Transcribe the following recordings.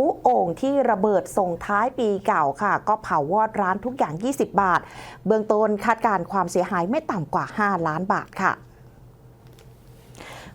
พุโอ่งที่ระเบิดส่งท้ายปีเก่าค่ะ ก็เผาวอดร้านทุกอย่าง 20 บาท เบื้องต้นคาดการความเสียหายไม่ต่ำกว่า 5 ล้านบาทค่ะ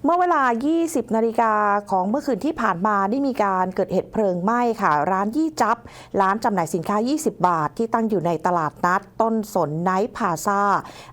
เมื่อเวลา 20 นาฬิกาของเมื่อคืนที่ผ่านมาได้มีการเกิดเหตุเพลิงไหม้ค่ะ ร้านยี่จับ ร้านจำหน่ายสินค้า 20 บาท ที่ตั้งอยู่ในตลาดนัด ต้นสนไนท์พาซา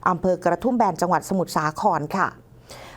อำเภอกระทุ่มแบนจังหวัดสมุทรสาครค่ะ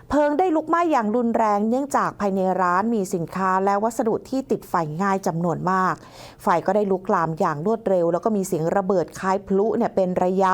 เพลิงได้ลุกไหม้อย่างรุนแรงเนื่องจากภายในร้านมีสินค้าและวัสดุที่ติดไฟง่ายจำนวนมาก ไฟก็ได้ลุกลามอย่างรวดเร็ว แล้วก็มีเสียงระเบิดคล้ายพลุเนี่ยเป็นระยะ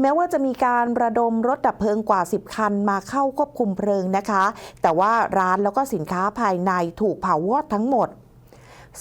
แม้ว่าจะมีการระดมรถดับเพลิงกว่า 10 คันมาเข้าควบคุมเพลิงนะคะ แต่ว่าร้านแล้วก็สินค้าภายในถูกเผาวอดทั้งหมด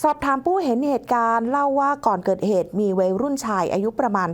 สอบถามผู้เห็นเหตุการณ์เล่าว่าก่อนเกิดเหตุมีวัยรุ่นชายอายุประมาณ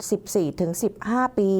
14-15 ปี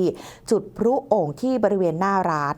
จุดพลุโอ่งที่บริเวณหน้าร้าน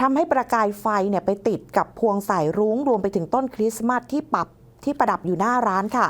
ทำให้ประกายไฟเนี่ยไปติดกับพวงสายรุ้งรวมไปถึงต้นคริสต์มาสที่ปับที่ประดับอยู่หน้าร้านค่ะ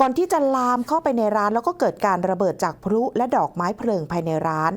ก่อนที่จะลามเข้าไปในร้านแล้วก็เกิดการระเบิดจากพลุและดอกไม้เพลิงภายในร้าน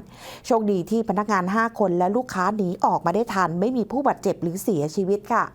โชคดีที่พนักงาน 5 คนและลูกค้าหนีออกมาได้ทัน ไม่มีผู้บาดเจ็บหรือเสียชีวิตค่ะ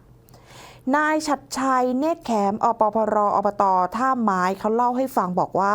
นายชัดชัยเนตรแขมอปพรอบตท่าไม้เขาเล่าให้ฟังบอกว่า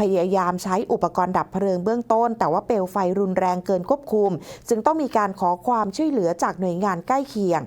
พยายามใช้อุปกรณ์ดับเพลิงเบื้องต้น แต่ว่าเปลวไฟรุนแรงเกินควบคุม จึงต้องมีการขอความช่วยเหลือจากหน่วยงานใกล้เคียง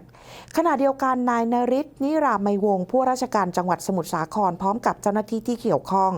ขณะเดียวกันนายนริศนิรามัยวงศ์ผู้ราชการจังหวัดสมุทรสาครพร้อมกับเจ้าหน้าที่ที่เกี่ยวข้อง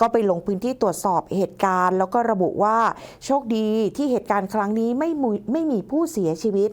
ก็ไปลงพื้นที่ตรวจสอบเหตุการณ์ แล้วก็ระบุว่าโชคดีที่เหตุการณ์ครั้งนี้ไม่มีไม่มีผู้เสียชีวิต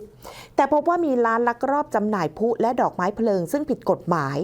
แต่พบว่ามีร้านลักลอบจำหน่ายพลุและดอกไม้เพลิง ซึ่งผิดกฎหมาย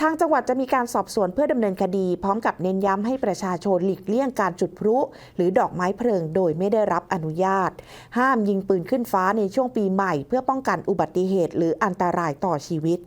ทางจังหวัดจะมีการสอบสวนเพื่อดำเนินคดี พร้อมกับเน้นย้ำให้ประชาชนหลีกเลี่ยงการจุดพลุหรือดอกไม้เพลิงโดยไม่ได้รับอนุญาต ห้ามยิงปืนขึ้นฟ้าในช่วงปีใหม่ เพื่อป้องกันอุบัติเหตุหรืออันตรายต่อชีวิต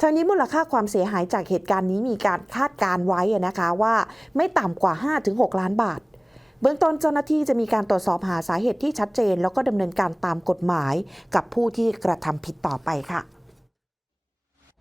ทางนี้มูลค่าความเสียหายจากเหตุการณ์นี้มีการคาดการไว้นะคะว่าไม่ต่ำกว่า 5-6 ล้านบาท เบื้องต้นเจ้าหน้าที่จะมีการตรวจสอบหาสาเหตุที่ชัดเจน แล้วก็ดำเนินการตามกฎหมายกับผู้ที่กระทำผิดต่อไปค่ะ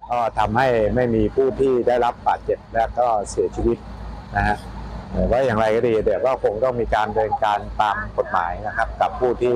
ก็ทำให้ไม่มีผู้ที่ได้รับบาดเจ็บและก็เสียชีวิตนะฮะว่าอย่างไรก็ดีเดี๋ยวก็คงต้องมีการดำเนินการตามกฎหมายนะครับ กับผู้ที่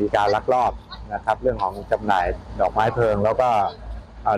มีการลักลอบ นะครับ เรื่องของจำหน่ายดอกไม้เพลิง แล้วก็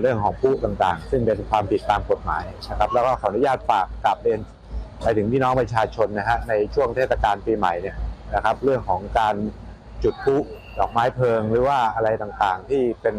เรื่องของผู้ต่างๆ ซึ่งเป็นความผิดตามกฎหมายนะครับ แล้วก็ขออนุญาตฝากกลับเรียนไปถึงพี่น้องประชาชนนะฮะในช่วงเทศกาลปีใหม่เนี่ยนะครับ เรื่องของการจุดพลุดอกไม้เพลิง หรือว่าอะไรต่างๆ ที่เป็น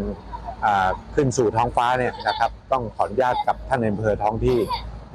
ขึ้นสู่ท้องฟ้าเนี่ยนะครับ ต้องขออนุญาตกับท่านในอำเภอท้องที่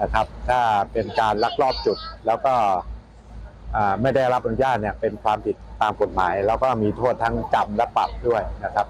นะครับ ถ้าเป็นการลักลอบจุดแล้วก็ ไม่ได้รับอนุญาตเนี่ยเป็นความผิดตามกฎหมายแล้วก็มีโทษทั้งจำและปรับด้วยนะครับ